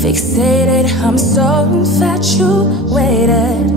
Fixated, I'm so infatuated.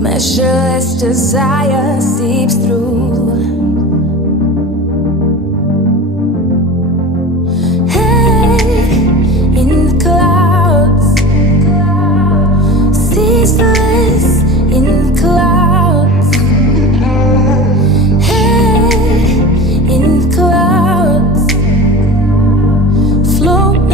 Measureless desire seeps through.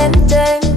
in.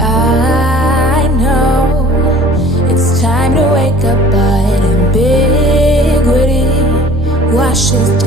I know it's time to wake up, but ambiguity washes.